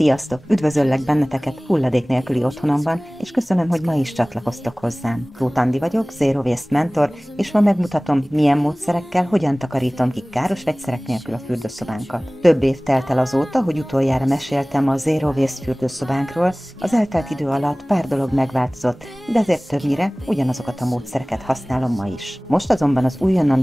Sziasztok! Üdvözöllek benneteket hulladék nélküli otthonomban, és köszönöm, hogy ma is csatlakoztok hozzám. Tóth Andi vagyok, Zero Waste Mentor, és ma megmutatom, milyen módszerekkel hogyan takarítom ki káros vegyszerek nélkül a fürdőszobánkat. Több év telt el azóta, hogy utoljára meséltem a Zero Waste fürdőszobánkról, az eltelt idő alatt pár dolog megváltozott, de ezért többnyire ugyanazokat a módszereket használom ma is. Most azonban az újonnan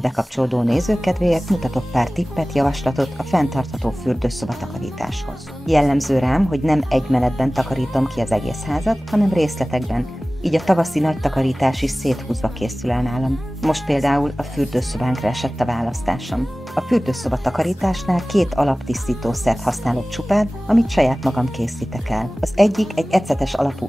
bekapcsolódó nézők kedvéért mutatok pár tippet, javaslatot a fenntartható fürdőszoba takarításhoz. Jellemző rám, hogy nem egy menetben takarítom ki az egész házat, hanem részletekben, így a tavaszi nagy takarítás is széthúzva készül el nálam. Most például a fürdőszobánkra esett a választásom. A fürdőszoba takarításnál két alaptisztítószert használok csupán, amit saját magam készítek el. Az egyik egy ecetes alapú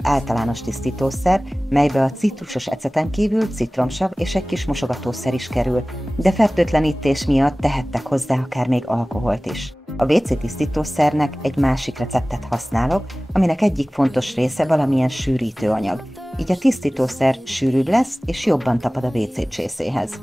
általános tisztítószer, melybe a citrusos eceten kívül citromsav és egy kis mosogatószer is kerül, de fertőtlenítés miatt tehettek hozzá akár még alkoholt is. A WC tisztítószernek egy másik receptet használok, aminek egyik fontos része valamilyen sűrítőanyag, így a tisztítószer sűrűbb lesz és jobban tapad a WC csészéhez.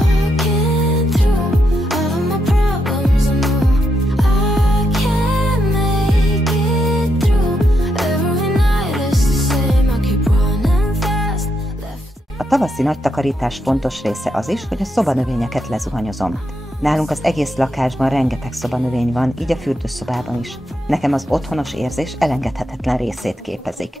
Tavaszi nagy takarítás fontos része az is, hogy a szobanövényeket lezuhanyozom. Nálunk az egész lakásban rengeteg szobanövény van, így a fürdőszobában is. Nekem az otthonos érzés elengedhetetlen részét képezik.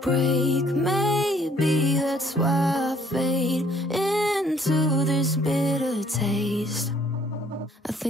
break, maybe that's why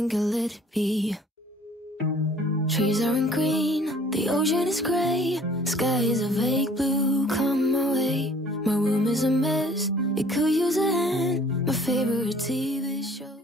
Let it be. Trees aren't green, the ocean is gray, sky is a vague blue. Come my my room is a mess. It could use a hand, my favorite TV.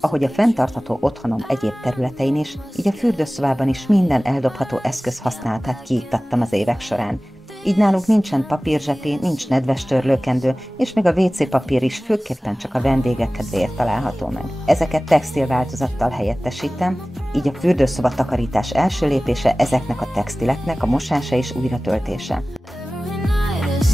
Ahogy a fenntartható otthonom egyéb területein is, így a fürdőszobában is minden eldobható eszköz használatát kiiktattam az évek során, így nálunk nincsen papírzsepi, nincs nedves törlőkendő, és még a WC papír is főképpen csak a vendégek kedvéért található meg. Ezeket textil változattal helyettesítem, így a fürdőszoba takarítás első lépése ezeknek a textileknek a mosása és újratöltése.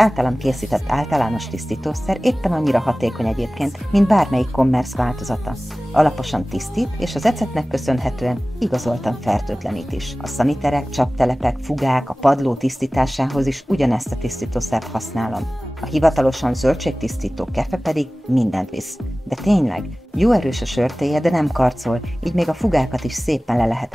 Általam készített általános tisztítószer éppen annyira hatékony egyébként, mint bármelyik commerce változata. Alaposan tisztít, és az ecetnek köszönhetően igazoltan fertőtlenít is. A szaniterek, csaptelepek, fugák, a padló tisztításához is ugyanezt a tisztítószert használom. A hivatalosan zöldségtisztító kefe pedig mindent visz. De tényleg, jó erős a sörtéje, de nem karcol, így még a fugákat is szépen le lehet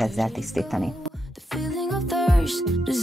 ezzel tisztítani.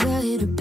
I'm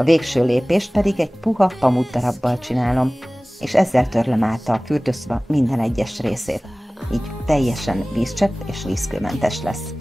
A végső lépést pedig egy puha pamut darabbal csinálom, és ezzel törlöm át a fürdőszoba minden egyes részét. Így teljesen vízcsepp és vízkőmentes lesz.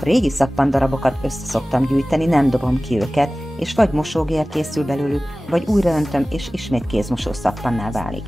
A régi szappandarabokat össze szoktam gyűjteni, nem dobom ki őket, és vagy mosógér készül belőlük, vagy újraöntöm, és ismét kézmosó szappanná válik.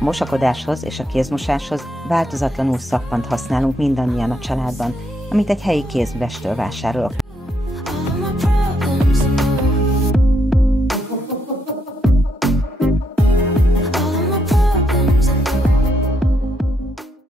A mosakodáshoz és a kézmosáshoz változatlanul szappant használunk mindannyian a családban, amit egy helyi kézművestől vásárolok.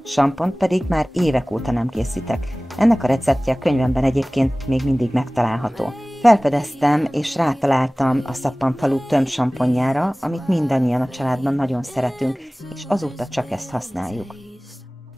Sampont pedig már évek óta nem készítek. Ennek a receptje a könyvemben egyébként még mindig megtalálható. Felfedeztem és rátaláltam a szappanfalú tömsamponjára, amit mindannyian a családban nagyon szeretünk, és azóta csak ezt használjuk.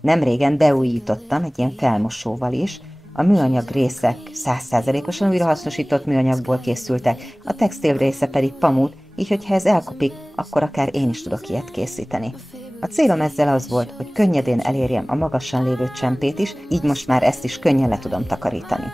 Nem régen beújítottam egy ilyen felmosóval is, a műanyag részek 100%-osan újrahasznosított műanyagból készültek, a textil része pedig pamut, így hogyha ez elkopik, akkor akár én is tudok ilyet készíteni. A célom ezzel az volt, hogy könnyedén elérjem a magasan lévő csempét is, így most már ezt is könnyen le tudom takarítani.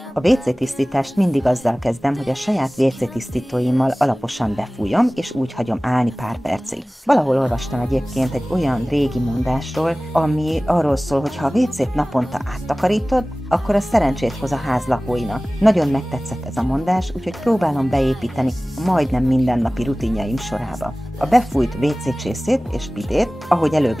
A WC tisztítást mindig azzal kezdem, hogy a saját WC tisztítóimmal alaposan befújom, és úgy hagyom állni pár percig. Valahol olvastam egyébként egy olyan régi mondásról, ami arról szól, hogy ha a WC-t naponta áttakarítod, akkor a szerencsét hoz a ház lakóinak. Nagyon megtetszett ez a mondás, úgyhogy próbálom beépíteni a majdnem mindennapi rutinjaim sorába. A befújt WC csészét és pitét, ahogy előbb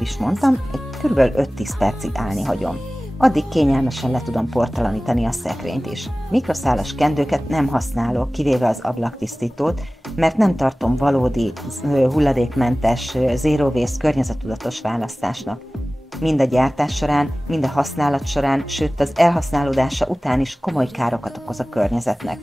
is mondtam, egy kb. 5-10 percig állni hagyom addig kényelmesen le tudom portalanítani a szekrényt is. Mikroszálas kendőket nem használok, kivéve az ablaktisztítót, mert nem tartom valódi hulladékmentes, zero waste környezetudatos választásnak. Mind a gyártás során, mind a használat során, sőt az elhasználódása után is komoly károkat okoz a környezetnek.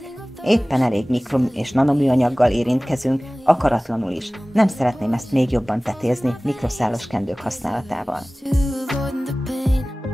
Éppen elég mikro- és nanoműanyaggal érintkezünk, akaratlanul is. Nem szeretném ezt még jobban tetézni mikroszálas kendők használatával.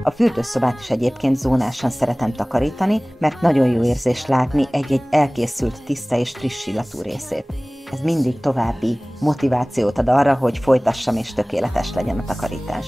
A fürdőszobát is egyébként zónásan szeretem takarítani, mert nagyon jó érzés látni egy-egy elkészült tiszta és friss illatú részét. Ez mindig további motivációt ad arra, hogy folytassam és tökéletes legyen a takarítás.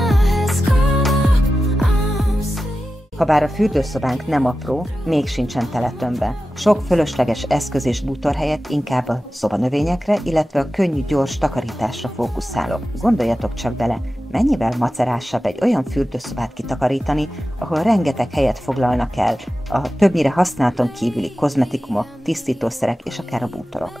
Habár a fürdőszobánk nem apró, még sincsen teletömbe. Sok fölösleges eszköz és bútor helyett inkább a szobanövényekre, illetve a könnyű, gyors takarításra fókuszálok. Gondoljatok csak bele, mennyivel macerásabb egy olyan fürdőszobát kitakarítani, ahol rengeteg helyet foglalnak el a többnyire használaton kívüli kozmetikumok, tisztítószerek és akár a bútorok.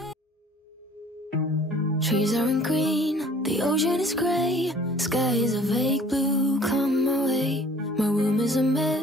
Trees are green, the ocean is gray, sky is a vague blue, come away. My room is a mess,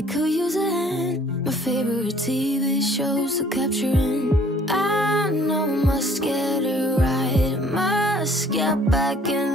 it could use a hand My favorite TV shows are capturing. I know I must get it right Must get back in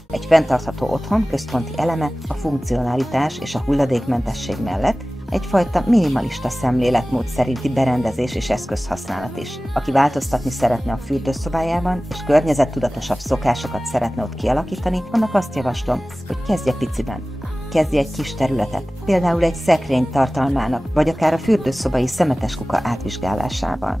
fenntartható otthon központi eleme a funkcionalitás és a hulladékmentesség mellett egyfajta minimalista szemléletmód szerinti berendezés és eszközhasználat is. Aki változtatni szeretne a fürdőszobájában, és környezettudatosabb szokásokat szeretne ott kialakítani, annak azt javaslom, hogy kezdje piciben. Kezdje egy kis területet, például egy szekrény tartalmának, vagy akár a fürdőszobai szemetes kuka átvizsgálásával.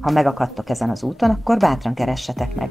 Ha megakadtok ezen az úton, akkor bátran keressetek meg.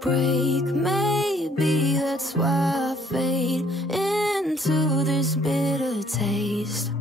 break. Maybe that's why I fade into this bitter taste.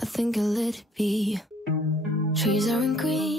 I think I'll let it be. Trees aren't green.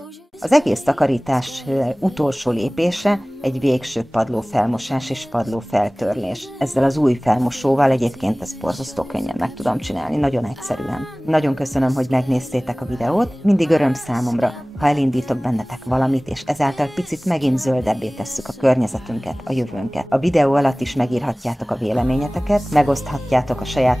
Az egész takarítás utolsó lépése egy végső padló felmosás és padló feltörlés. Ezzel az új felmosóval egyébként ez borzasztó könnyen meg tudom csinálni, nagyon egyszerűen. Nagyon köszönöm, hogy megnéztétek a videót, mindig öröm számomra, ha elindítok bennetek valamit, és ezáltal picit megint zöldebbé tesszük a környezetünket, a jövőnket. A videó alatt is megírhatjátok a véleményeteket, megoszthatjátok a saját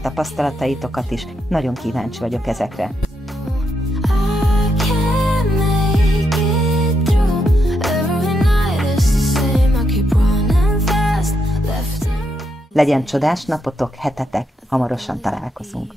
tapasztalataitokat is, nagyon kíváncsi vagyok ezekre. Legyen csodás napotok, hetetek, hamarosan találkozunk.